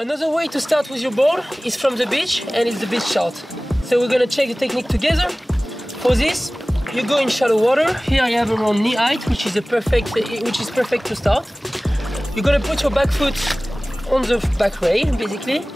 Another way to start with your board is from the beach and it's the beach start. So we're gonna check the technique together. For this, you go in shallow water. Here I have around knee height, which is a perfect, which is perfect to start. You're gonna put your back foot on the back rail, basically.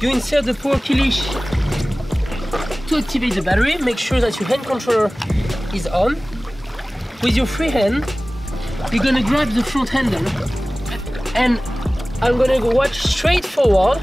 You insert the key leash to activate the battery. Make sure that your hand controller is on. With your free hand, you're gonna grab the front handle and I'm gonna go watch straight forward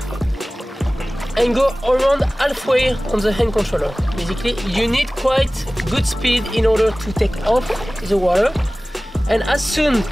and go around halfway on the hand controller. Basically, you need quite good speed in order to take off the water. And as soon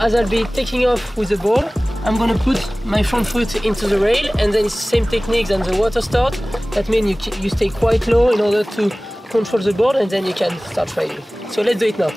as I'll be taking off with the board, I'm gonna put my front foot into the rail and then same technique than the water start. That means you, you stay quite low in order to control the board and then you can start riding. So let's do it now.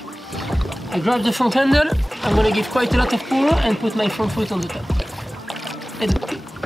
I grab the front handle, I'm gonna give quite a lot of pull and put my front foot on the top. Let's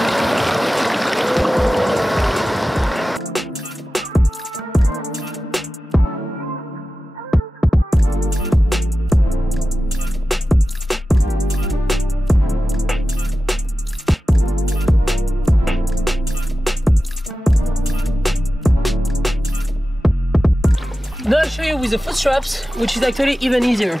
Now I'll show you with the foot straps, which is actually even easier.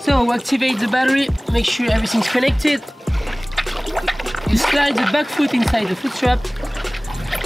So activate the battery, make sure everything's connected. You slide the back foot inside the foot strap,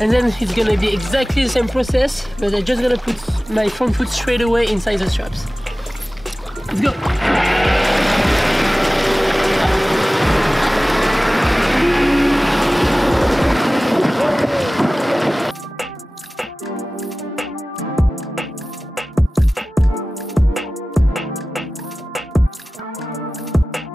and then it's gonna be exactly the same process, but I'm just gonna put my front foot straight away inside the straps. Let's go.